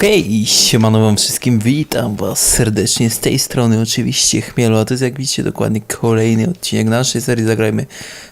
Okej, i siemano wam wszystkim, witam was serdecznie z tej strony oczywiście Chmielu, a to jest jak widzicie dokładnie kolejny odcinek naszej serii. Zagrajmy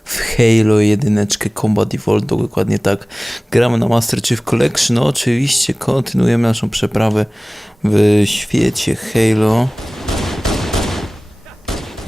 w Halo jedyneczkę Combat Evolved, dokładnie tak, gramy na Master Chief Collection, no oczywiście kontynuujemy naszą przeprawę w świecie Halo.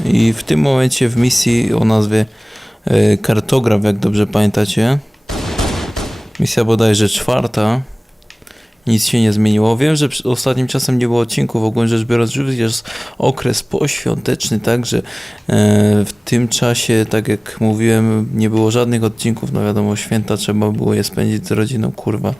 I w tym momencie w misji o nazwie e, Kartograf, jak dobrze pamiętacie, misja bodajże czwarta, nic się nie zmieniło. Wiem, że ostatnim czasem nie było odcinków, ogólnie rzecz biorąc, jest okres poświąteczny, także e, w tym czasie, tak jak mówiłem, nie było żadnych odcinków, no wiadomo, święta trzeba było je spędzić z rodziną, kurwa.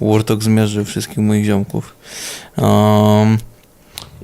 Wartok zmierzył wszystkich moich ziomków. Um,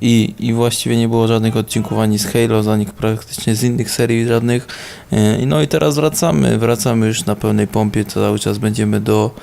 i, I właściwie nie było żadnych odcinków ani z Halo, ani praktycznie z innych serii żadnych. E, No i teraz wracamy, wracamy już na pełnej pompie, cały czas będziemy do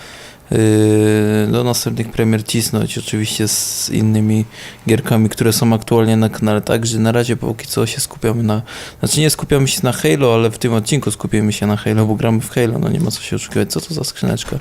do następnych premier cisnąć, oczywiście z innymi gierkami, które są aktualnie na kanale. Także na razie póki co się skupiamy na. Znaczy nie skupiamy się na Halo, ale w tym odcinku skupimy się na Halo, bo gramy w Halo, no nie ma co się oszukiwać. Co to za skrzyneczka?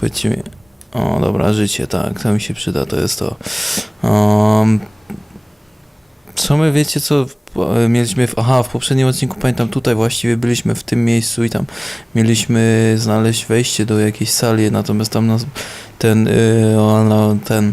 Powiedzcie mi. O, dobra, życie, tak, to mi się przyda, to jest to. Um, co my wiecie, co mieliśmy w, aha, w poprzednim odcinku pamiętam tutaj właściwie byliśmy w tym miejscu i tam mieliśmy znaleźć wejście do jakiejś sali, natomiast tam nas ten, yy, ten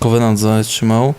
Covenant zatrzymał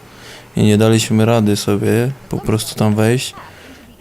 i nie daliśmy rady sobie po prostu tam wejść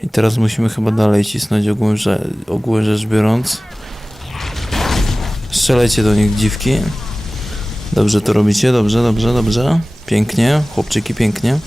i teraz musimy chyba dalej cisnąć ogólnie, że- ogólnie rzecz biorąc. Strzelajcie do nich dziwki. Dobrze to robicie, dobrze, dobrze, dobrze. Pięknie, chłopczyki, pięknie.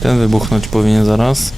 Ten wybuchnąć powinien zaraz.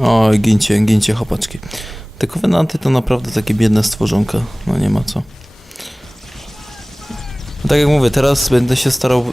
Oj, gincie, gincie chopaczki. Te kowenanty to naprawdę takie biedne stworzonka. No nie ma co. No Tak jak mówię, teraz będę się starał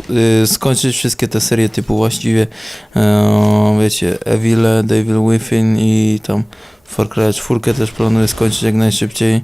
y, skończyć wszystkie te serie typu właściwie e, wiecie, Evil, Devil Within i tam Far Cry 4 też planuję skończyć jak najszybciej,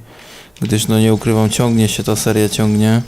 gdyż no nie ukrywam, ciągnie się ta seria, ciągnie.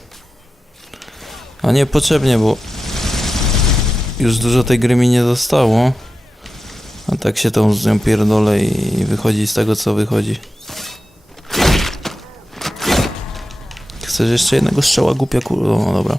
A niepotrzebnie, bo już dużo tej gry mi nie zostało. A tak się tą z nią pierdolę i wychodzi z tego co wychodzi. Chcesz jeszcze jednego strzała głupia kur... O, dobra.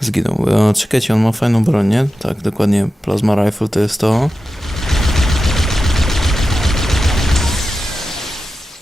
Zginął. E, czekajcie, on ma fajną broń, nie? Tak, dokładnie. Plasma Rifle to jest to.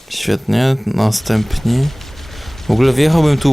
Świetnie. Następni. W ogóle wjechałbym tu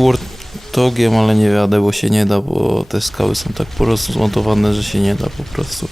Warthogiem, ale nie wiadę, bo się nie da, bo te skały są tak po prostu zmontowane, że się nie da po prostu.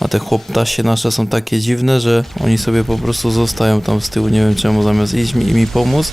A te chłoptasie nasze są takie dziwne, że oni sobie po prostu zostają tam z tyłu, nie wiem czemu, zamiast iść mi i mi pomóc,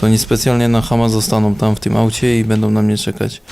to oni specjalnie na Hama zostaną tam w tym aucie i będą na mnie czekać.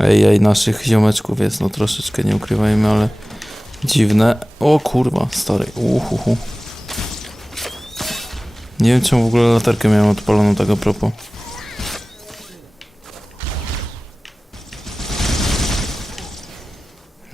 Ej, ej, naszych ziomeczków jest, no troszeczkę, nie ukrywajmy, ale dziwne. O kurwa, stary, uhuhu. Nie wiem czemu w ogóle latarkę miałem odpaloną tak a propos.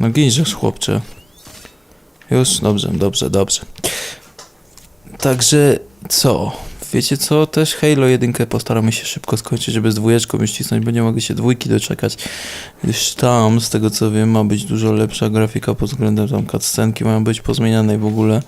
No ginżesz chłopcze. Już? Dobrze, dobrze, dobrze. Także co? Wiecie co? Też Halo 1 postaramy się szybko skończyć, żeby z dwójeczką już cisnąć, bo nie mogę się dwójki doczekać. Gdyż tam, z tego co wiem, ma być dużo lepsza grafika pod względem tam cutscenki mają być pozmieniane i w ogóle.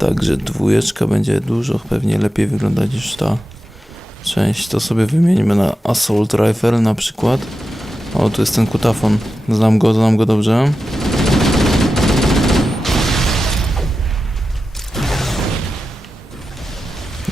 Także dwójeczka będzie dużo pewnie lepiej wyglądać niż ta część. To sobie wymienimy na Assault Rifle na przykład. O, tu jest ten kutafon. Znam go, znam go dobrze.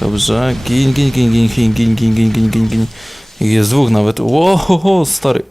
Dobrze. Gin, gin, gin, gin, gin, gin, gin, gin, gin, gin, gin. Jest dwóch nawet. Wow, stary.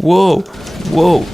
Wow, wow,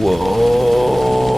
wow.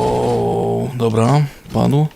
Dobra, padł.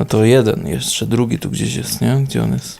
No to jeden, jeszcze drugi tu gdzieś jest, nie? Gdzie on jest?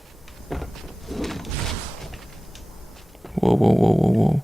Wow, wow, wow, wow, wow.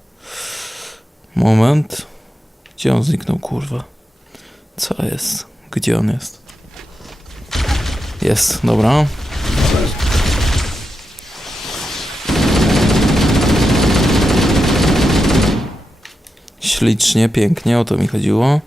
Moment. Gdzie on zniknął, kurwa? Co jest? Gdzie on jest? Jest, dobra. Ślicznie, pięknie, o to mi chodziło.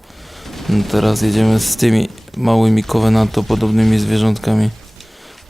No Teraz jedziemy z tymi małymi kowenantopodobnymi zwierzątkami.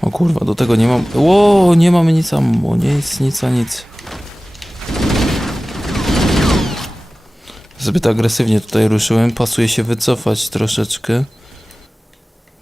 O kurwa, do tego nie mam... Ło, nie mamy nic ammo, nic, nic, a nic. Zbyt agresywnie tutaj ruszyłem, pasuje się wycofać troszeczkę.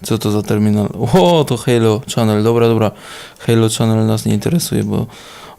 Co to za terminal? O, to Halo Channel. Dobra, dobra. Halo Channel nas nie interesuje, bo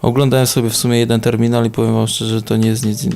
oglądałem sobie w sumie jeden terminal i powiem wam szczerze, że to nie jest nic...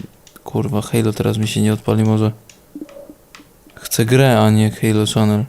Kurwa, Halo teraz mi się nie odpali może. Chcę grę, a nie Halo Channel.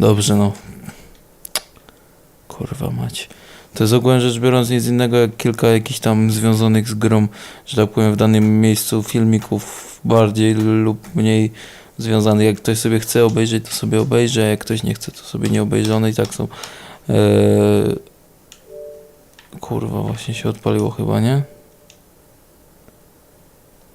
Dobrze, no. Kurwa mać. To jest ogólnie rzecz biorąc nic innego jak kilka jakichś tam związanych z grą, że tak powiem, w danym miejscu filmików bardziej lub mniej związanych. Jak ktoś sobie chce obejrzeć, to sobie obejrzy, a jak ktoś nie chce, to sobie nie obejrzy. One i tak są. Eee... Kurwa, właśnie się odpaliło chyba, nie?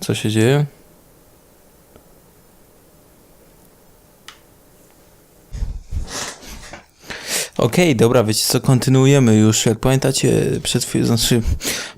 Co się dzieje? Okej, dobra, wiecie co, kontynuujemy już. Jak pamiętacie, przed chwilą, znaczy,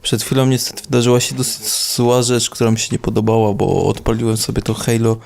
przed chwilą niestety wydarzyła się dosyć zła rzecz, która mi się nie podobała, bo odpaliłem sobie to Halo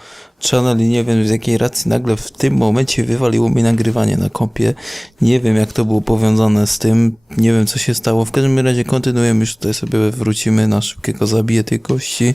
Channel i nie wiem z jakiej racji nagle w tym momencie wywaliło mi nagrywanie na kompie. Nie wiem jak to było powiązane z tym, nie wiem co się stało. W każdym razie kontynuujemy, już tutaj sobie wrócimy na szybkiego zabiję tej kości.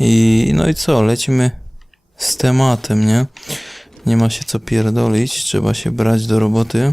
I no i co, lecimy z tematem, nie? Nie ma się co pierdolić, trzeba się brać do roboty.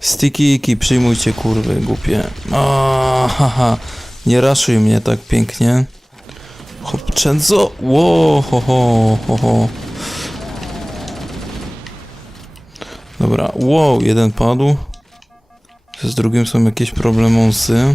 Stikiki, przyjmujcie kurwy głupie. A, haha, nie raszuj mnie tak pięknie. Hop, Czenzo, ło, ho, ho, ho, ho. Dobra, wow, jeden padł. Z drugim są jakieś problemonsy.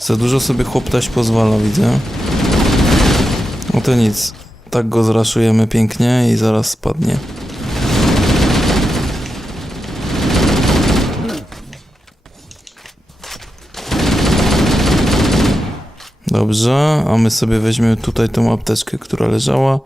Za dużo sobie chłoptać pozwala, widzę. No to nic. Tak go zraszujemy pięknie i zaraz spadnie. Dobrze, a my sobie weźmiemy tutaj tą apteczkę, która leżała,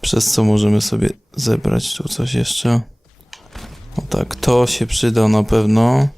przez co możemy sobie zebrać tu coś jeszcze. O tak, to się przyda na pewno.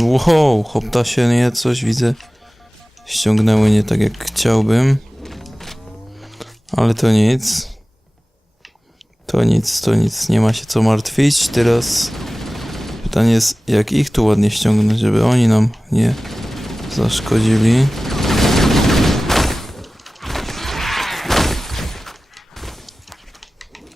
Wow, hoptasie nie coś widzę. Ściągnęły nie tak jak chciałbym. Ale to nic. To nic, to nic, nie ma się co martwić. Teraz pytanie jest, jak ich tu ładnie ściągnąć, żeby oni nam nie zaszkodzili.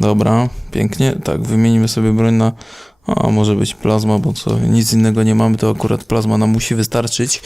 Dobra, pięknie. Tak, wymienimy sobie broń na. A może być plazma, bo co, nic innego nie mamy, to akurat plazma nam musi wystarczyć.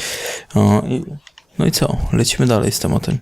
I, no i co? Lecimy dalej z tematem.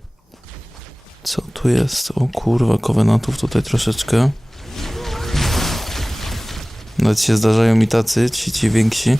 Co tu jest? O kurwa, kowenantów tutaj troszeczkę. Nawet się zdarzają mi tacy, ci, ci więksi.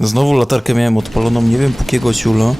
Znowu latarkę miałem odpaloną, nie wiem pókiego ciula,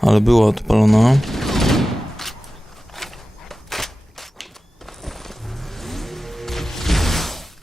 ale była odpalona.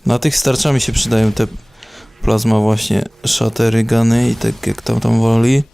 Na tych starczami się przydają te plazma właśnie shattery guny i tak jak tam tam woli.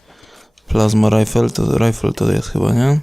Plasma rifle, to rifle to jest chyba, nie?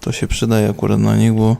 To się przydaje akurat na nich, bo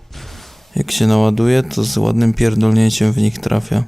jak się naładuje, to z ładnym pierdolnięciem w nich trafia.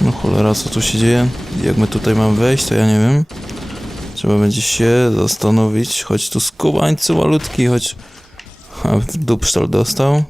No cholera, co tu się dzieje? Jak my tutaj mamy wejść, to ja nie wiem. Trzeba będzie się zastanowić, choć tu skubańcu malutki, choć... A, w dupsztal dostał.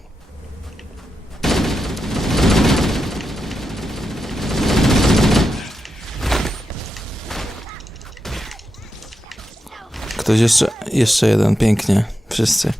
Ktoś jeszcze, jeszcze jeden, pięknie, wszyscy.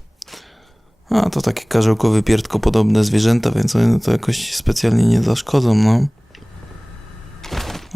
A, to takie karzełkowy pierdko podobne zwierzęta, więc one to jakoś specjalnie nie zaszkodzą, no.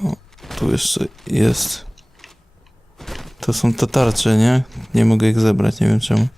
O, tu jeszcze jest. To są te tarcze, nie? Nie mogę ich zebrać, nie wiem czemu.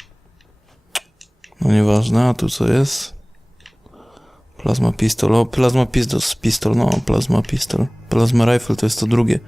No nieważne, a tu co jest? Plazma pistol, o, plazma pistol, pistol, no, plazma pistol. Plazma rifle to jest to drugie.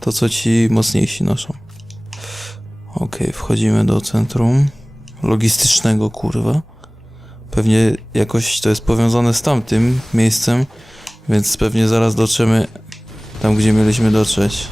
To co ci mocniejsi noszą. Okej, wchodzimy do centrum logistycznego, kurwa. Pewnie jakoś to jest powiązane z tamtym miejscem, więc pewnie zaraz dotrzemy tam, gdzie mieliśmy dotrzeć.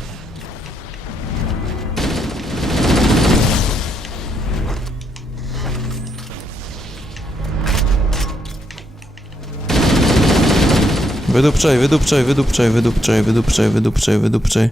Wydupczaj, wydupczaj, wydupczaj, wydupczaj, wydupczaj, wydupczaj, wydupczaj.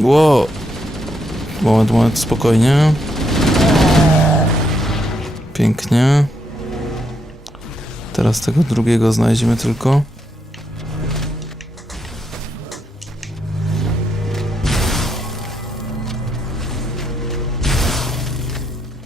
Ło! Moment, moment, spokojnie. Pięknie. Teraz tego drugiego znajdziemy tylko.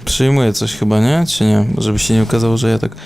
Przyjmuje coś chyba, nie? Czy nie? Żeby się nie okazało, że ja tak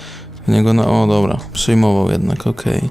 w niego na... O, dobra. Przyjmował jednak, okej.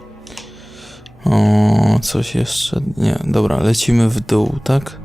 O, coś jeszcze... Nie, dobra, lecimy w dół, tak?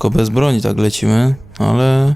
Tylko bez broni tak lecimy, ale...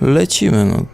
Lecimy, no.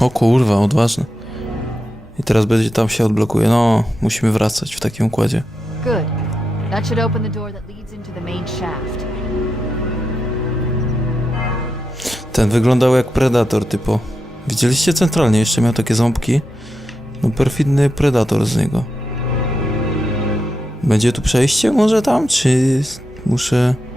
O kurwa, odważny. I teraz będzie tam się odblokuje. No, musimy wracać w takim układzie. Good. That should open the door that leads into the main shaft. Ten wyglądał jak predator typo. Widzieliście centralnie, jeszcze miał takie ząbki. No perfidny predator z niego. Będzie tu przejście może tam, czy muszę...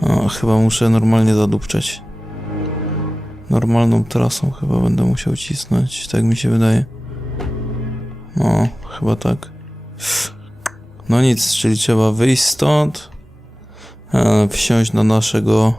O, chyba muszę normalnie zadupczać. Normalną trasą chyba będę musiał cisnąć, tak mi się wydaje. No, chyba tak. No nic, czyli trzeba wyjść stąd, e, wsiąść na naszego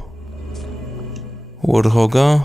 Warthoga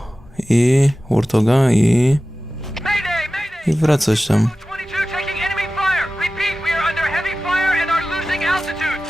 i Warthoga i! I wracać tam. 22 taking enemy fire! Repeat, we are under heavy fire and are losing altitude!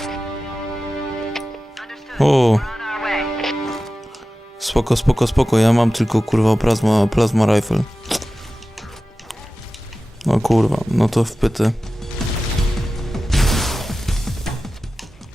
Understood. O, spoko, spoko, spoko, ja mam tylko kurwa plazma, plazma rifle. No kurwa, no to wpyty.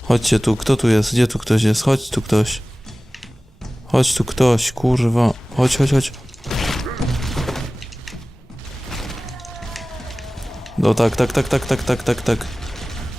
Chodźcie tu, kto tu jest? Gdzie tu ktoś jest? Chodź tu ktoś. Chodź tu ktoś, kurwa. Chodź, chodź, chodź. No tak, tak, tak, tak, tak, tak, tak, tak.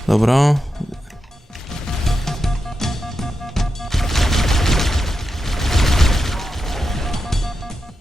Dobra.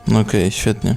No Okej, świetnie.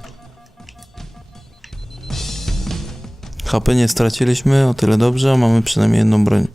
HP nie straciliśmy, o tyle dobrze, a mamy przynajmniej jedną broń.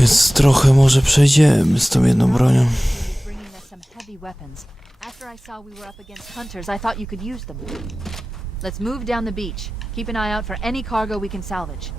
Więc trochę może przejdziemy z tą jedną bronią. After I saw we were up against hunters, I thought you could use them. Let's move down the beach. Keep an eye out for any cargo we can salvage.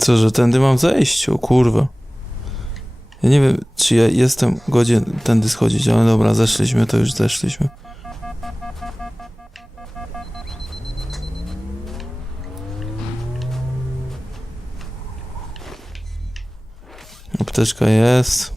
Co, że tędy mam zejść? O kurwa. Ja nie wiem, czy ja jestem godzien tędy schodzić, ale dobra, zeszliśmy, to już zeszliśmy. Apteczka jest.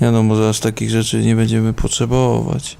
Nie no, może aż takich rzeczy nie będziemy potrzebować.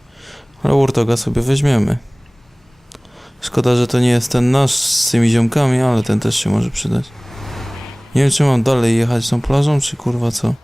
Ale Warthoga sobie weźmiemy. Szkoda, że to nie jest ten nasz z tymi ziomkami, ale ten też się może przydać. Nie wiem, czy mam dalej jechać tą plażą, czy kurwa co?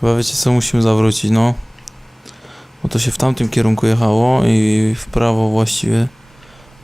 Chyba wiecie co, musimy zawrócić, no. Bo to się w tamtym kierunku jechało i w prawo właściwie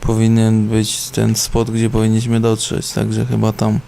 powinien być ten spot, gdzie powinniśmy dotrzeć, także chyba tam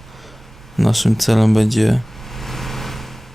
naszym celem będzie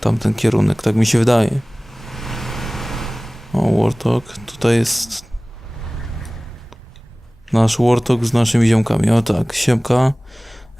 tamten kierunek, tak mi się wydaje. O, Warthog. Tutaj jest nasz Warthog z naszymi ziomkami. O tak, siemka.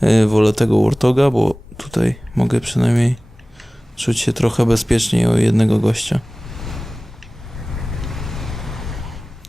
Yy, wolę tego Warthoga, bo tutaj mogę przynajmniej czuć się trochę bezpieczniej o jednego gościa.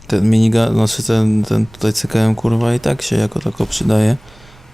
Ten minigun, znaczy ten, ten tutaj CKM kurwa i tak się jako tako przydaje,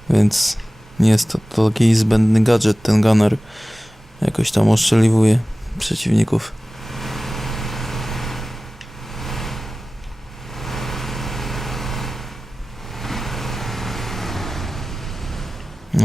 więc nie jest to, to taki zbędny gadżet ten gunner. Jakoś tam oszczeliwuje przeciwników.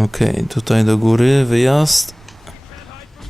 Okej, tutaj do góry, wyjazd.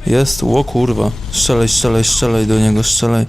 Jest, ło kurwa. Strzelaj, strzelaj, strzelaj do niego, strzelaj.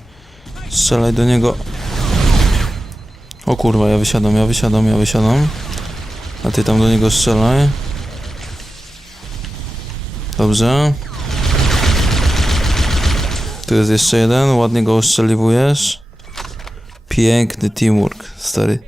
Strzelaj do niego. O kurwa, ja wysiadam, ja wysiadam, ja wysiadam. A ty tam do niego strzelaj. Dobrze. Tu jest jeszcze jeden, ładnie go oszczeliwujesz. Piękny teamwork, stary.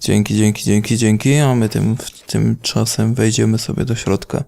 Dzięki, dzięki, dzięki, dzięki. A my tym, tym czasem wejdziemy sobie do środka.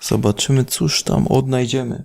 Zobaczymy, cóż tam odnajdziemy.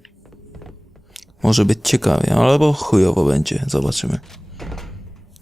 Może być ciekawie, albo chujowo będzie. Zobaczymy.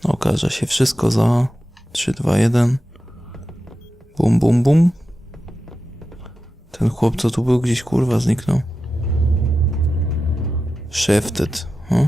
Okaże się wszystko za 3, 2, 1. Bum, bum, bum. Ten chłop, co tu był, gdzieś kurwa zniknął. Shifted. Hm?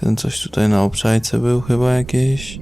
Ten coś tutaj na obszajce był chyba jakieś.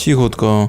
Cichutko.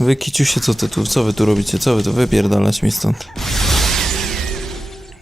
Wy kiciusie, co ty tu, co wy tu robicie? Co wy tu wypierdalać mi stąd?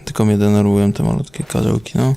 Tylko mnie denerwują te malutkie karzełki, no.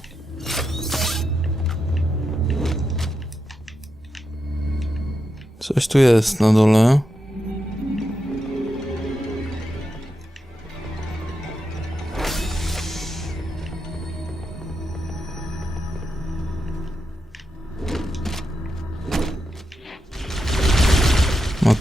Coś tu jest na dole.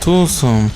Tu są.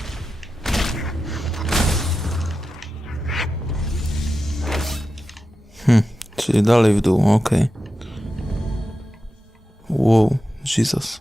Hm, czyli dalej w dół, okej. Wow, Jesus.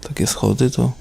Takie schody to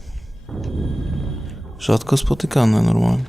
rzadko spotykane normalnie.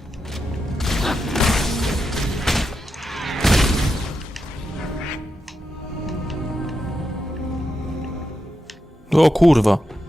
O kurwa.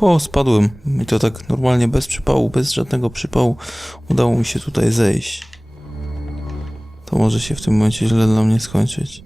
O, spadłem. I to tak normalnie bez przypału, bez żadnego przypału udało mi się tutaj zejść. To może się w tym momencie źle dla mnie skończyć.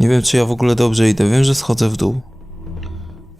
Nie wiem, czy ja w ogóle dobrze idę. Wiem, że schodzę w dół.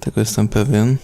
Tego jestem pewien.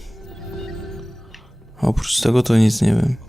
A oprócz tego to nic nie wiem.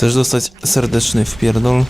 Chcesz dostać serdeczny wpierdol?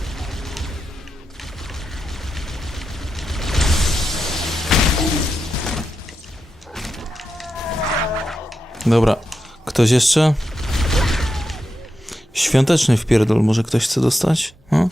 Dobra, ktoś jeszcze? Świąteczny wpierdol, może ktoś chce dostać? No?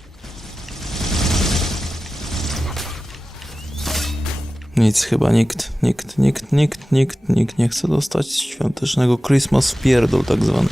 Nic chyba, nikt, nikt, nikt, nikt, nikt, nikt nie chce dostać świątecznego Christmas wpierdol tak zwany.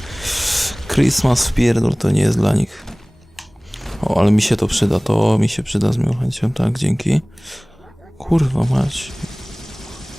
Christmas wpierdol to nie jest dla nich. O, ale mi się to przyda, to mi się przyda z miłą tak, dzięki. Kurwa mać.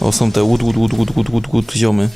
O, są te łud, łud, łud, łud, łud, łud, łud, ziomy.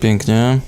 Pięknie.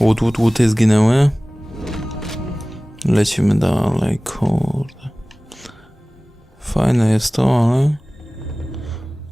Łód, łód, łuty zginęły. Lecimy dalej, kurde. Fajne jest to, ale...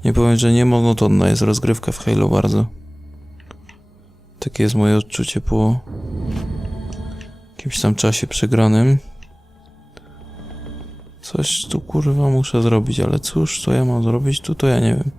Nie powiem, że nie monotonna jest rozgrywka w Halo bardzo. Takie jest moje odczucie po... jakimś tam czasie przegranym. Coś tu kurwa muszę zrobić, ale cóż to ja mam zrobić tu, to ja nie wiem.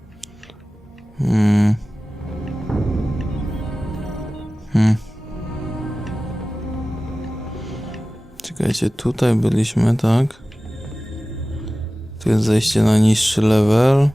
Hmm. Hmm. Czekajcie, tutaj byliśmy, tak? Tu jest zejście na niższy level.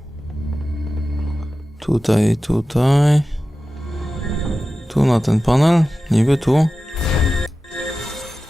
Tutaj, tutaj. Tu na ten panel? Niby tu?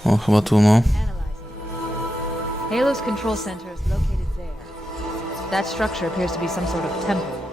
O, chyba tu, no. Halo's control center is located there. That structure appears to be some sort of temple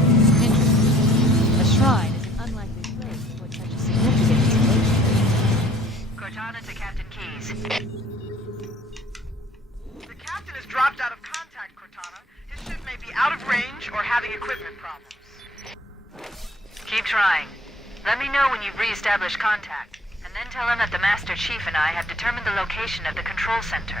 and I have determined the location of the control center.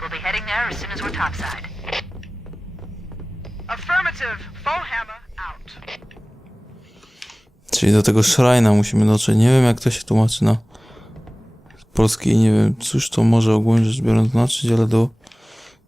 We'll be heading there as soon as we're topside. Affirmative. Fohammer out. Czyli do tego szrajna musimy dotrzeć. Nie wiem jak to się tłumaczy na polski. Nie wiem cóż to może ogólnie rzecz biorąc znaczyć, ale do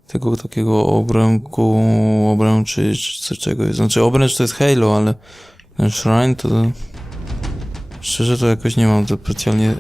tego takiego obręku, obręczy czy coś czegoś. Znaczy obręcz to jest Halo, ale ten shrine to... Szczerze to jakoś nie mam to specjalnie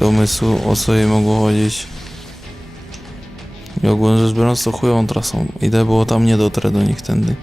domysłu o co jej mogło chodzić. I ogólnie rzecz biorąc to chujową trasą. Idę, bo tam nie dotrę do nich tędy.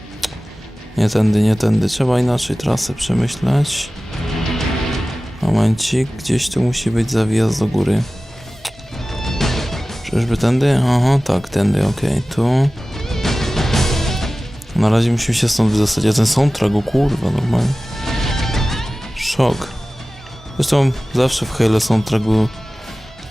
Nie tędy, nie tędy. Trzeba inaczej trasę przemyśleć. Momencik, gdzieś tu musi być zawijaz do góry. Czyżby tędy? Aha, tak, tędy, okej, tu. Na razie musimy się stąd wydostać. A ten soundtrack, o kurwa, normalnie. Szok. Zresztą zawsze w Halo soundtrack był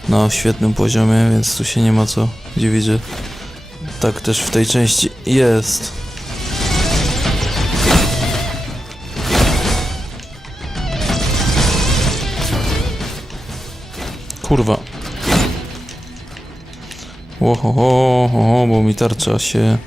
na świetnym poziomie, więc tu się nie ma co dziwić, że tak też w tej części jest. Kurwa. Ohoho, oho, bo mi tarcza się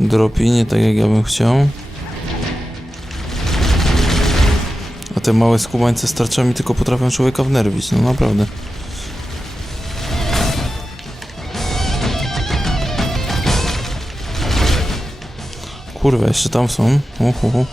dropi, nie tak jak ja bym chciał. Te małe skubańce z tarczami tylko potrafią człowieka wnerwić, no naprawdę. Kurwa, jeszcze tam są. Uhuhu.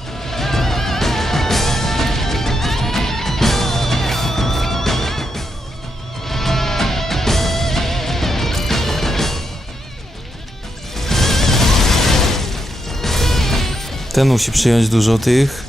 Ten musi przyjąć dużo tych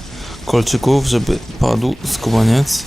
kolczyków, żeby padł skubaniec.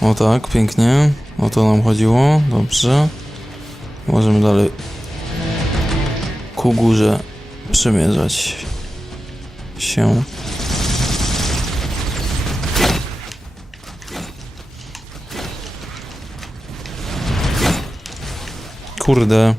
O tak, pięknie. O to nam chodziło. Dobrze. Możemy dalej ku górze przymierzać się. Kurde.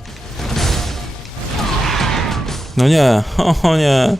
No nie, o nie.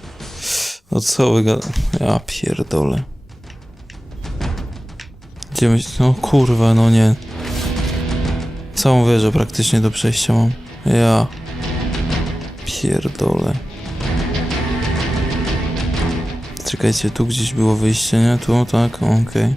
No co wy gada... Ja pierdolę. Gdzie my... No kurwa, no nie. Całą wieżę praktycznie do przejścia mam. Ja... Pierdolę. Czekajcie, tu gdzieś było wyjście, nie? Tu, tak? Okej.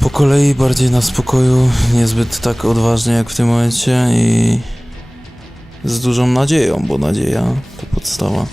Po kolei, bardziej na spokoju, niezbyt tak odważnie jak w tym momencie i z dużą nadzieją, bo nadzieja to podstawa.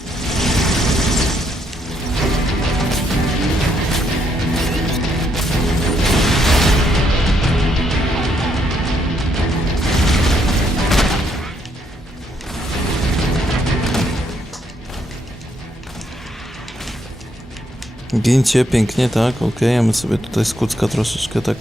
Gięcie, pięknie, tak, okej, a my sobie tutaj z troszeczkę tak...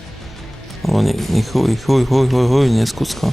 O nie, nie chuj, chuj, chuj, chuj, chuj, nie z.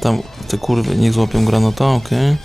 Tam te kurwy niech złapią granata, okej.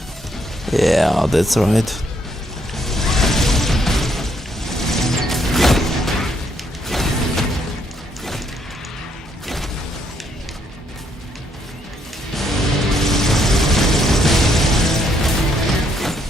Yeah, that's right.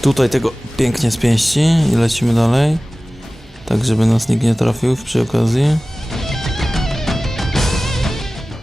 Tutaj tego pięknie z pięści i lecimy dalej. Tak, żeby nas nikt nie trafił przy okazji.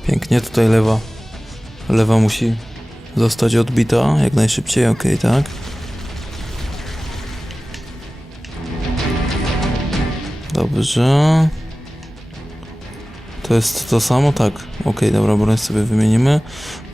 Pięknie, tutaj lewa. Lewa musi zostać odbita jak najszybciej, ok, tak. Dobrze. To jest to samo? Tak. Ok, dobra, broń sobie wymienimy.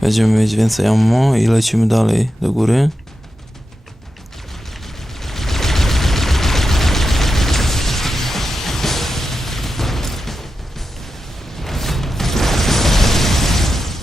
Będziemy mieć więcej ammo i lecimy dalej do góry.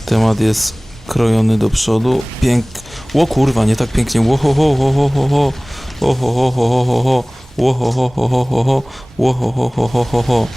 Temat jest krojony do przodu. Pięk... O kurwa, nie tak pięknie. Łoho ho ho ho ho ho. Oho ho ho ho ho ho. Łoho ho ho ho ho ho. Łoho ho ho ho ho ho.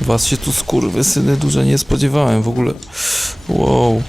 Was się tu skurwy syny duże nie spodziewałem w ogóle. Wow.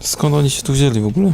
Skąd oni się tu wzięli w ogóle?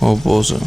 O Boże.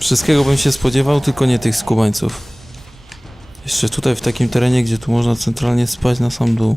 Wszystkiego bym się spodziewał, tylko nie tych skubańców. Jeszcze tutaj w takim terenie, gdzie tu można centralnie spać na sam dół.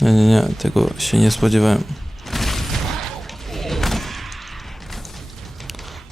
Nie, nie, nie, tego się nie spodziewałem.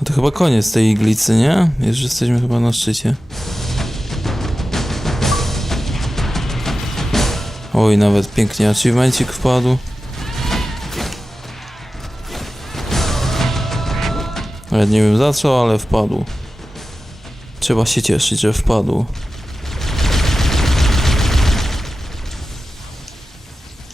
No to chyba koniec tej iglicy, nie? Już jesteśmy chyba na szczycie. Oj, nawet pięknie achievementik wpadł. Nawet nie wiem za co, ale wpadł. Trzeba się cieszyć, że wpadł.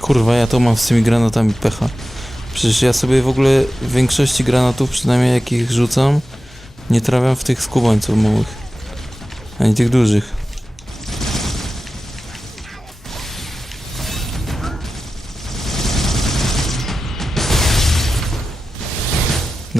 Kurwa, ja to mam z tymi granatami pecha. Przecież ja sobie w ogóle w większości granatów, przynajmniej jakich rzucam, nie trafiam w tych skubańców małych. Ani tych dużych.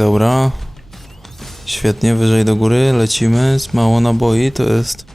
Dobra. Świetnie, wyżej do góry, lecimy. Z mało naboi, to jest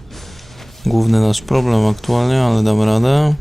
główny nasz problem aktualnie, ale damy radę.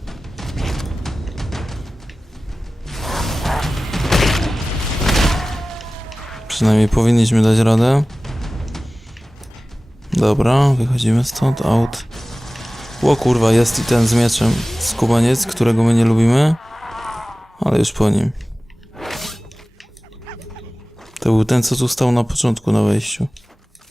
Przynajmniej powinniśmy dać radę. Dobra, wychodzimy stąd, out. O kurwa, jest i ten z mieczem. Skubaniec, którego my nie lubimy. Ale już po nim. To był ten, co tu stał na początku na wejściu.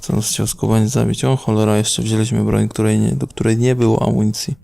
Co nas chciał skubaniec zabić? O cholera, jeszcze wzięliśmy broń, której nie, do której nie było amunicji.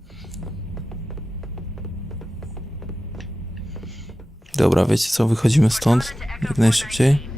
Dobra, wiecie co, wychodzimy stąd jak najszybciej.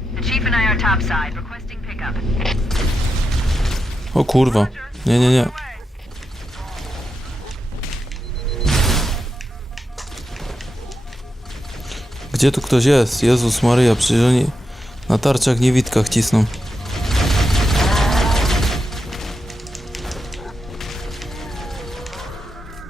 O kurwa, nie, nie, nie. Gdzie tu ktoś jest? Jezus Maryja, przecież oni na tarczach niewitkach cisną.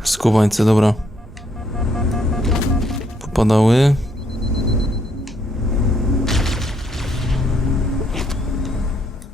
Skubańce, dobra. Popadały.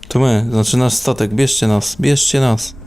To my, znaczy nasz statek, bierzcie nas, bierzcie nas.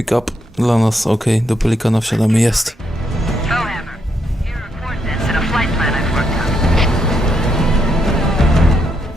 Pick up dla nas, okej, do pelikana wsiadamy, jest.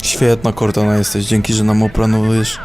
Świetna Cortana jesteś, dzięki, że nam oplanujesz.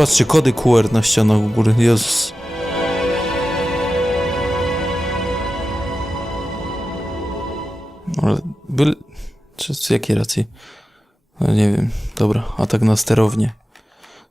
Patrzcie, kody QR na ścianach u góry, Jezus. Ale byli... Czy z jakiej racji? No nie wiem. Dobra, atak na sterownię.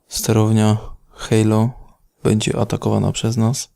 Sterownia Halo będzie atakowana przez nas.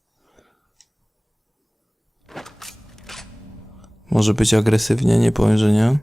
Może być agresywnie, nie powiem, że nie.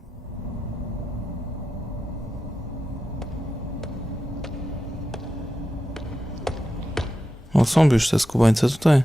O, są już te skubańce tutaj.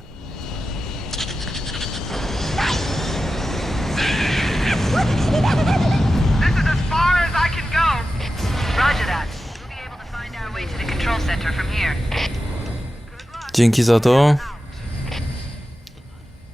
Dzięki za to.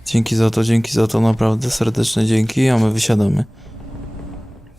Dzięki za to, dzięki za to, naprawdę serdeczne dzięki, a my wysiadamy.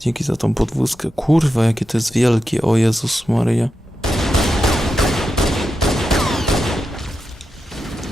Dzięki za tą podwózkę. Kurwa, jakie to jest wielkie, o Jezus Maryja.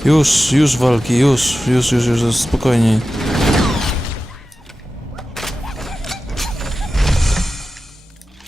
Już, już walki, już, już, już, już, spokojniej.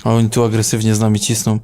A oni tu agresywnie z nami cisną.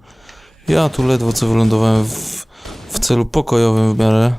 Ja tu ledwo co wylądowałem w, w celu pokojowym w miarę.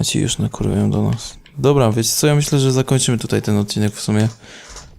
A ci już nakurwiają do nas. Dobra, wiecie co, ja myślę, że zakończymy tutaj ten odcinek w sumie.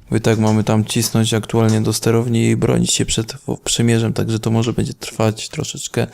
Bo i tak mamy tam cisnąć aktualnie do sterowni i bronić się przed przymierzem, także to może będzie trwać troszeczkę.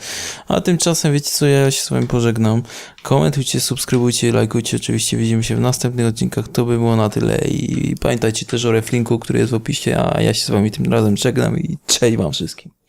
A tymczasem wiecie co, ja się z wami pożegnam. Komentujcie, subskrybujcie, lajkujcie, oczywiście widzimy się w następnych odcinkach. To by było na tyle i pamiętajcie też o reflinku, który jest w opisie, a ja się z wami tym razem żegnam i cześć wam wszystkim.